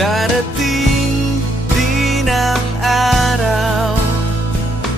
Darating din ang araw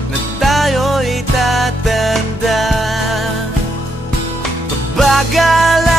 Na tayo'y tatanda. Pabagal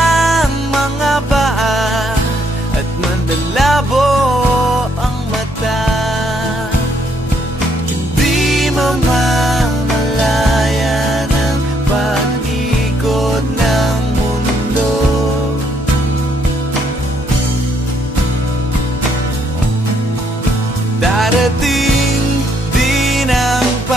para ti.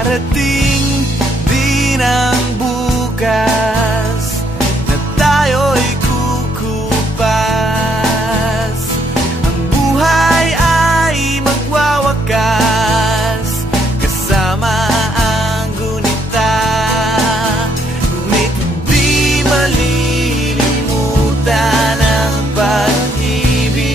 darating di nang bukan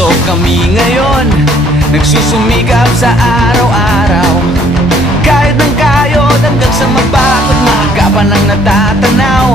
Narito kami ngayon Nagsusumikap sa araw-araw. Kahit ng kayod hanggang sa mapagod Maagapan ang natatanaw.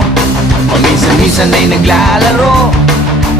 Paminsan-minsan ay naglalaro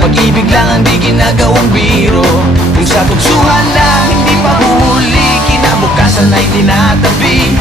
Pag-ibig lang ang di ginagawang biro. Kung sa tuksuhan lang hindi pa huli Kinabukasan ay tinatabi.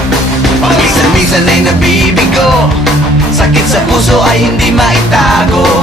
Paminsan-minsan ay nabibigo Sakit sa puso ay hindi maitago.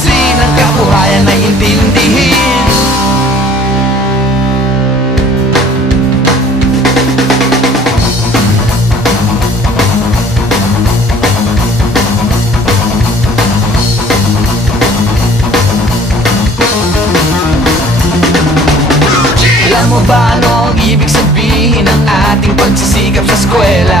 mo ba ano ang ibig sabihin ng ating pagsisikap sa eskwela?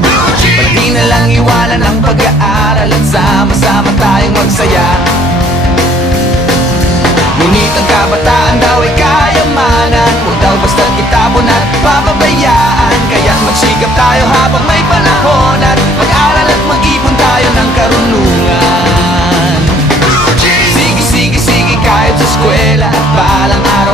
Pati na lang iwanan ang pag-aaral at sama-sama tayong magsaya? Ngunit ang kabataan daw ay kayamanan. Huwag daw basta't kitapon at papabayaan Kaya't magsikap tayo habang may panahon